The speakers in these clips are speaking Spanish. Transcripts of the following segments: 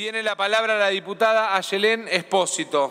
Tiene la palabra la diputada Ayelén Espósito.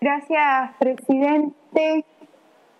Gracias, presidente.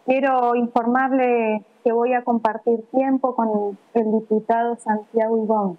Quiero informarle que voy a compartir tiempo con el diputado Santiago Ibón.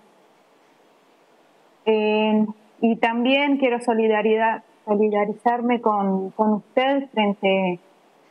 Eh, y también quiero solidaridad, solidarizarme con, con usted frente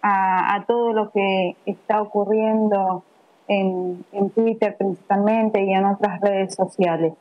a, todo lo que está ocurriendo en, Twitter principalmente y en otras redes sociales.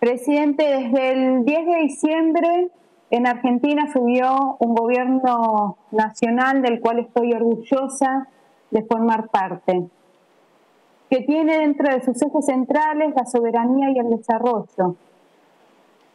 Presidente, desde el 10 de diciembre en Argentina subió un gobierno nacional del cual estoy orgullosa de formar parte, que tiene dentro de sus ejes centrales la soberanía y el desarrollo.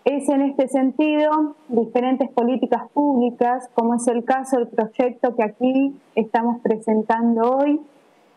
Es en este sentido diferentes políticas públicas, como es el caso del proyecto que aquí estamos presentando hoy,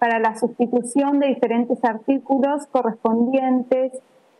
para la sustitución de diferentes artículos correspondientes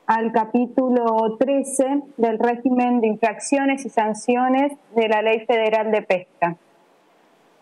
al capítulo 13 del régimen de infracciones y sanciones de la Ley Federal de Pesca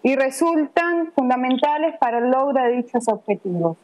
y resultan fundamentales para el logro de dichos objetivos.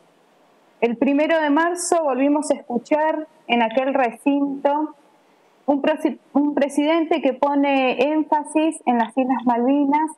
El primero de marzo volvimos a escuchar en aquel recinto un, un presidente que pone énfasis en las Islas Malvinas,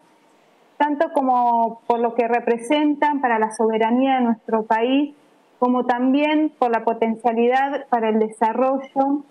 tanto como por lo que representan para la soberanía de nuestro país como también por la potencialidad para el desarrollo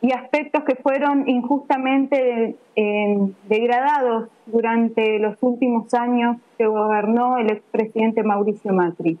y aspectos que fueron injustamente eh, degradados durante los últimos años que gobernó el expresidente Mauricio Macri.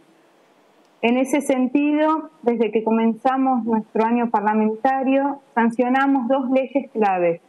En ese sentido, desde que comenzamos nuestro año parlamentario, sancionamos dos leyes claves.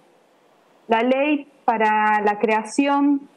La ley para la creación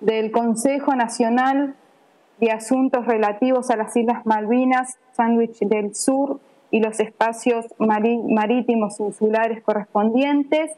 del Consejo Nacional de asuntos relativos a las Islas Malvinas, Sandwich del Sur y los espacios marítimos insulares correspondientes,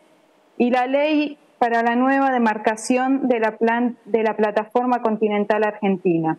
y la ley para la nueva demarcación de la, de la plataforma continental argentina.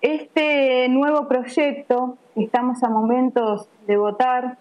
Este nuevo proyecto, estamos a momentos de votar,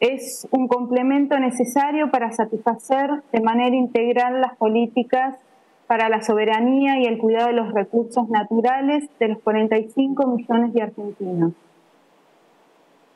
es un complemento necesario para satisfacer de manera integral las políticas para la soberanía y el cuidado de los recursos naturales de los 45 millones de argentinos.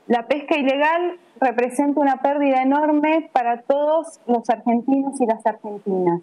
La pesca ilegal representa una pérdida enorme para todos los argentinos y las argentinas,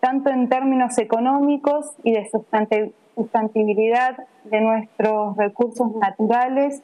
tanto en términos económicos y de sustentabilidad de nuestros recursos naturales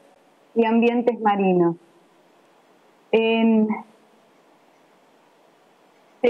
y ambientes marinos. Se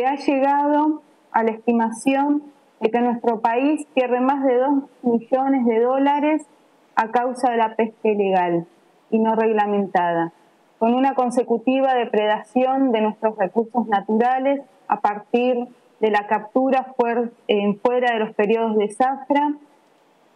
ha llegado a la estimación de que nuestro país pierde más de 2 millones de dólares a causa de la pesca ilegal y no reglamentada, con una consecutiva depredación de nuestros recursos naturales a partir de la captura fuera de los periodos de zafra,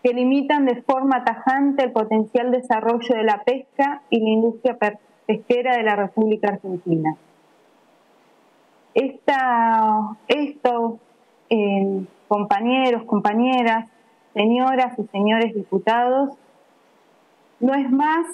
que limitan de forma tajante el potencial desarrollo de la pesca y la industria pesquera de la República Argentina. Esta, esto, eh, compañeros, compañeras, señoras y señores diputados, no es más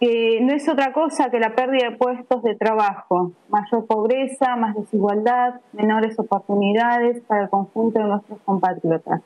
que no es otra cosa que la pérdida de puestos de trabajo, mayor pobreza, más desigualdad, menores oportunidades para el conjunto de nuestros compatriotas.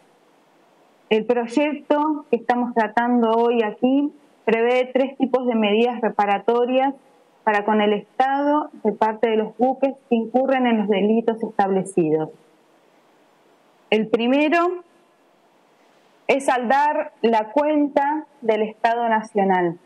El proyecto que estamos tratando hoy aquí prevé tres tipos de medidas reparatorias para con el Estado de parte de los buques que incurren en los delitos establecidos. El primero es saldar la cuenta del Estado Nacional.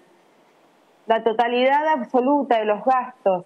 La totalidad absoluta de los gastos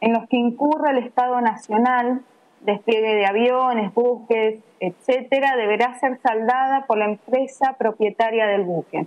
en los que incurre el Estado Nacional, despliegue de aviones, buques, etcétera, deberá ser saldada por la empresa propietaria del buque.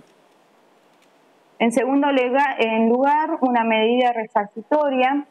En segundo lugar, una medida resarcitoria.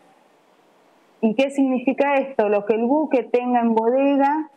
¿Y qué significa esto? Lo que el buque tenga en bodega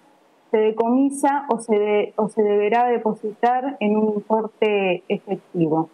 se decomisa o se, o se deberá depositar en un importe efectivo.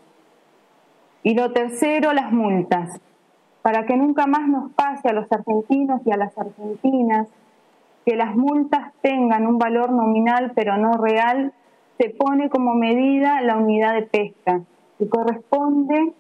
Y lo tercero, las multas. Para que nunca más nos pase a los argentinos y a las argentinas que las multas tengan un valor nominal pero no real, se pone como medida la unidad de pesca, que corresponde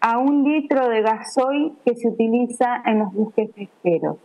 a un litro de gasoil que se utiliza en los buques pesqueros.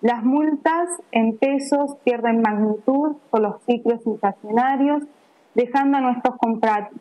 Las multas en pesos pierden magnitud por los ciclos inflacionarios, dejando a nuestros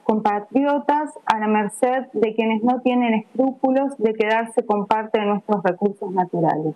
compatriotas a la merced de quienes no tienen escrúpulos de quedarse con parte de nuestros recursos naturales.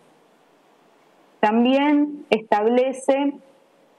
También establece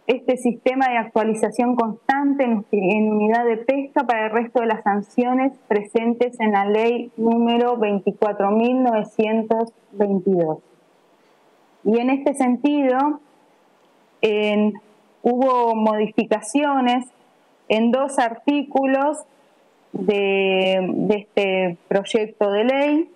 este sistema de actualización constante en, unidad de pesca para el resto de las sanciones presentes en la ley número 24.922. Y en este sentido, hubo modificaciones en dos artículos de, este proyecto de ley.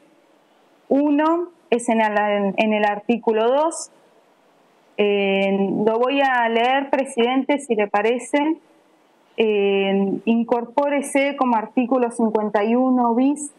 Uno es en el, artículo 2. Lo voy a leer, presidente, si le parece. incorpórese como artículo 51 bis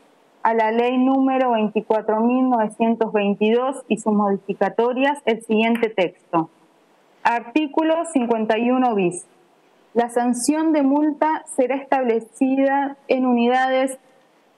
a la ley número 24.922 y sus modificatorias el siguiente texto. Artículo 51 bis. La sanción de multa será establecida en unidades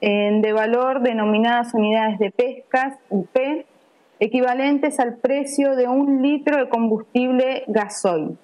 de valor denominadas unidades de pescas, UP, equivalentes al precio de un litro de combustible gasoil.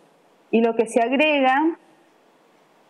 Y lo que se agrega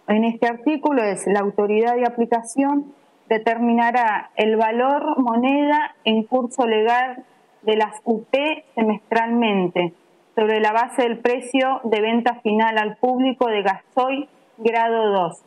en este artículo es la autoridad de aplicación determinará el valor moneda en curso legal de las UP semestralmente sobre la base del precio de venta final al público de gasoil grado 2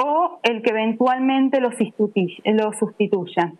o el que eventualmente lo sustituya,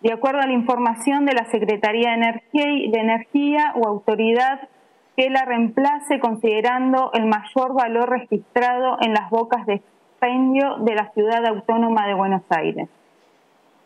de acuerdo a la información de la Secretaría de Energía, o autoridad que la reemplace considerando el mayor valor registrado en las bocas de de la Ciudad Autónoma de Buenos Aires.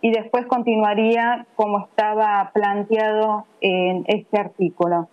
Y después continuaría como estaba planteado en este artículo.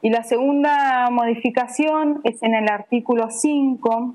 Y la segunda modificación es en el artículo 5,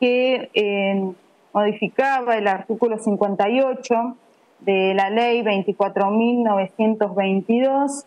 que eh, modificaba el artículo 58 de la ley 24.922,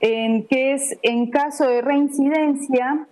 en que es en caso de reincidencia,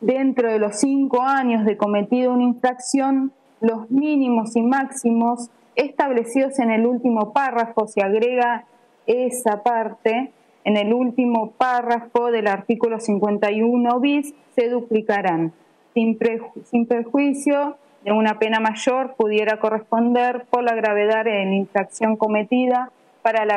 dentro de los cinco años de cometido una infracción, los mínimos y máximos establecidos en el último párrafo, se agrega esa parte, en el último párrafo del artículo 51 bis, se duplicarán. Sin, sin perjuicio una pena mayor pudiera corresponder por la gravedad la infracción cometida para la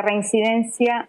reincidencia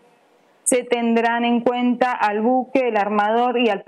se tendrán en cuenta al buque, el armador y al,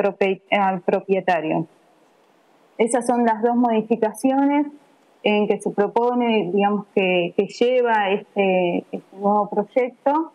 propietario. Esas son las dos modificaciones en que se propone, digamos, que, lleva este, este, nuevo proyecto.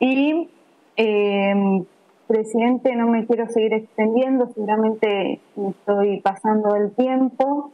Y, eh, presidente, no me quiero seguir extendiendo, seguramente me estoy pasando del tiempo,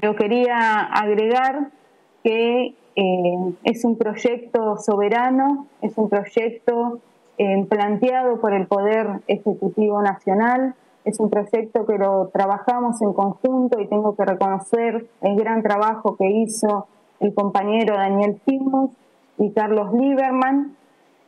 pero quería agregar que eh, es un proyecto soberano, es un proyecto eh, planteado por el Poder Ejecutivo Nacional, es un proyecto que lo trabajamos en conjunto y tengo que reconocer el gran trabajo que hizo el compañero Daniel Filmus y Carlos Lieberman.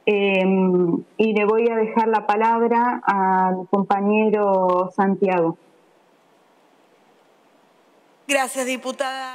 Eh, y le voy a dejar la palabra al compañero Santiago. Gracias, diputada.